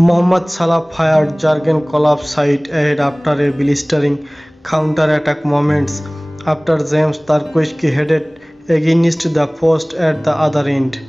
Mohamed Salah fired Jurgen Klopp's side ahead after a blistering counter-attack moments after James Tarkowski headed against the post at the other end.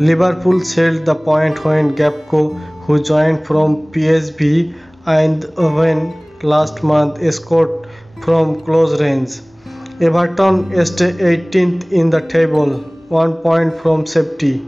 Liverpool sealed the point when Gakpo, who joined from PSV Eindhoven last month, scored from close range. Everton stay 18th in the table, one point from safety.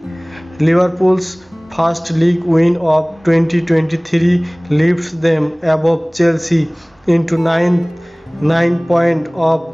Liverpool's first league win of 2023 lifts them above Chelsea into 9, 9 points of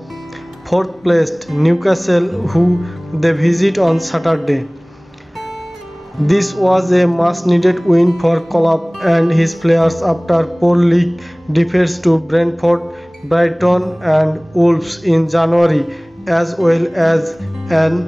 fourth placed Newcastle who they visit on Saturday. This was a much needed win for Klopp and his players after poor league defeats to Brentford, Brighton and Wolves in January as well as an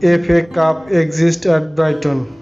FA Cup exit at Brighton.